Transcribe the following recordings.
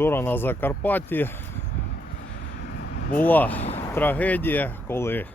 Вчора на Закарпатті була трагедія, коли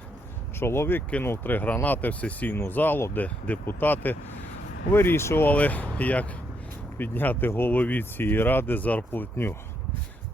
чоловік кинув три гранати в сесійну залу, де депутати вирішували, як підняти голові цієї ради зарплатню.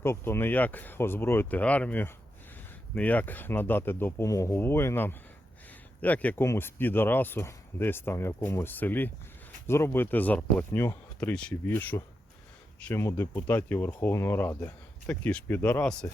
Тобто не як озброїти армію, не як надати допомогу воїнам, як якомусь підарасу, десь там в якомусь селі, зробити зарплатню втричі більшу, чим у депутатів Верховної Ради. Такі ж підараси,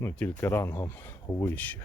ну тільки рангом вище.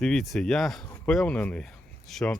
Дивіться, я впевнений, що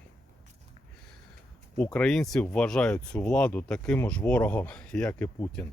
українці вважають цю владу таким ж ворогом, як і Путін.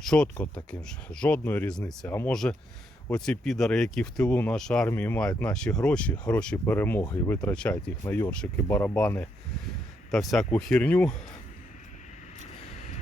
Чітко таким ж, жодної різниці. А може, оці підари, які в тилу нашої армії мають наші гроші, гроші перемоги і витрачають їх на йоршики, барабани та всяку херню.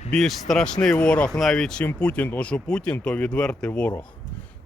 Більш страшний ворог навіть, чим Путін, тому що Путін то відвертий ворог.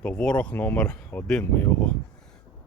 То ворог номер один. Ми його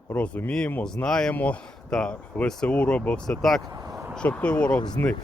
розуміємо, знаємо. Та ВСУ робить все так, щоб той ворог зник.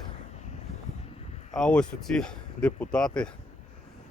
А ось оці депутати,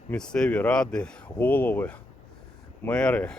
місцеві ради, голови, мери,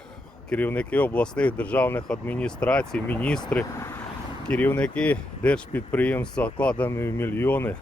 керівники обласних державних адміністрацій, міністри, керівники держпідприємств з закладами в мільйони,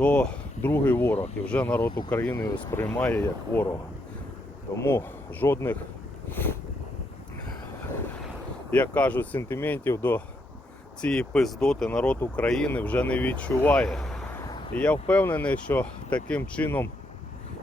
то другий ворог. І вже народ України його сприймає як ворога. Тому жодних, як кажуть, сентиментів до цієї пиздоти народ України вже не відчуває. І я впевнений, що таким чином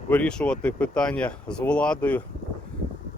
вирішувати питання з владою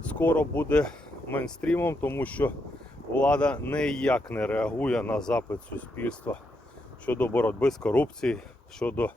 скоро буде мейнстрімом, тому що влада ніяк не реагує на запит суспільства щодо боротьби з корупцією, щодо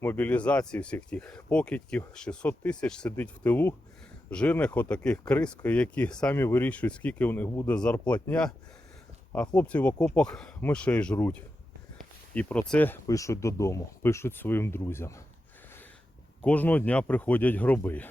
мобілізації всіх тих покидьків. 600 тисяч сидить в тилу жирних отаких крис, які самі вирішують, скільки в них буде зарплатня, а хлопці в окопах мишей жруть. І про це пишуть додому, пишуть своїм друзям. Кожного дня приходять гроби.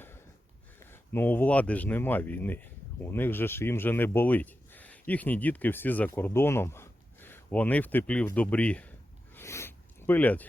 Ну у влади ж нема війни. У них же ж їм же не болить. Їхні дітки всі за кордоном, вони в теплі в добрі. Пилять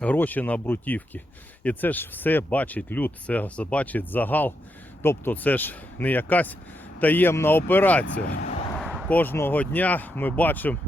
гроші на брутівки. І це ж все бачить люд, це бачить загал. Тобто це ж не якась таємна операція. Кожного дня ми бачимо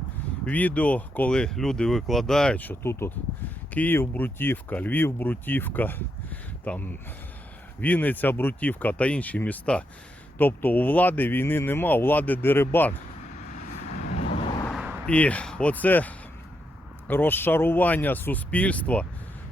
відео, коли люди викладають, що тут от Київ брутівка, Львів брутівка, там Вінниця брутівка та інші міста. Тобто у влади війни нема, у влади дерибан. І оце розшарування суспільства,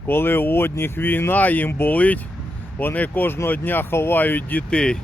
коли у одних війна їм болить, вони кожного дня ховають дітей.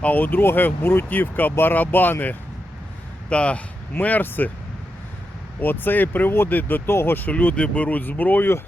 А у других брутівка, барабани та мерси. Оце і приводить до того, що люди беруть зброю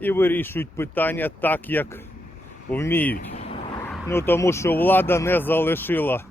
і вирішують питання так, як вміють. Ну тому що влада не залишила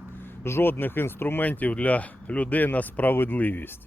жодних інструментів для людей на справедливість.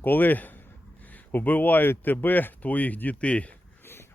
Коли вбивають тебе, твоїх дітей,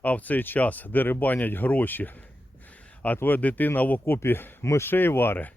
а в цей час дерибанять гроші, а твоя дитина в окопі мишей варе,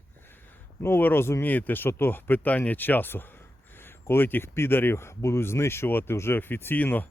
ну ви розумієте, що то питання часу, коли тих підарів будуть знищувати вже офіційно.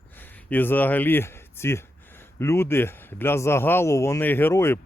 І взагалі ці люди для загалу вони герої.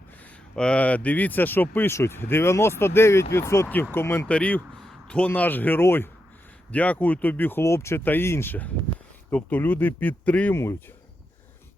Е, дивіться, що пишуть. 99% коментарів то наш герой. Дякую тобі, хлопче, та інше. Тобто люди підтримують.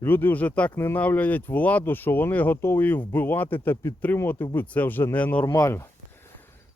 Люди вже так ненавлять владу, що вони готові її вбивати та підтримувати. вбив. Це вже ненормально.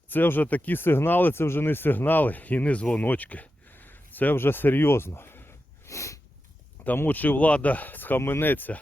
Це вже такі сигнали, це вже не сигнали і не дзвоночки. Це вже серйозно. Тому чи влада схаменеться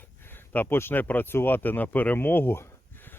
та почне працювати на перемогу,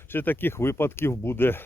чи таких випадків буде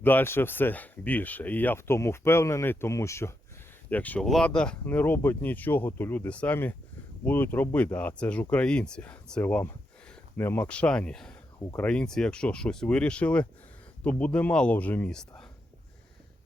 далі все більше. І я в тому впевнений, тому що якщо влада не робить нічого, то люди самі будуть робити. А це ж українці, це вам не Макшані. Українці, якщо щось вирішили, то буде мало вже міста.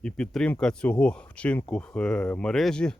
І підтримка цього вчинку в е, мережі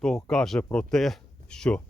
то каже про те, що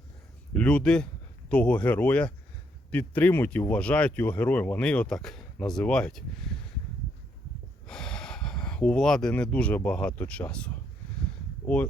люди того героя підтримують і вважають його героєм. Вони його так називають. У влади не дуже багато часу.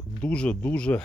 Дуже-дуже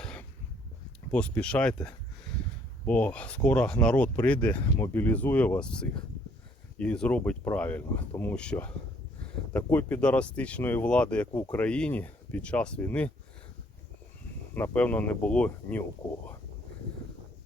поспішайте, бо скоро народ прийде, мобілізує вас всіх і зробить правильно, тому що такої підарастичної влади, як в Україні, під час війни, напевно, не було ні у кого.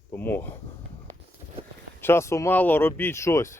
Тому часу мало, робіть щось,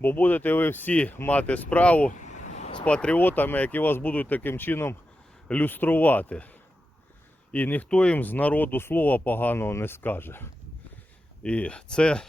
бо будете ви всі мати справу з патріотами, які вас будуть таким чином люструвати. І ніхто їм з народу слова поганого не скаже. І це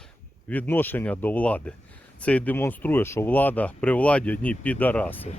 відношення до влади. Це і демонструє, що влада при владі одні підараси.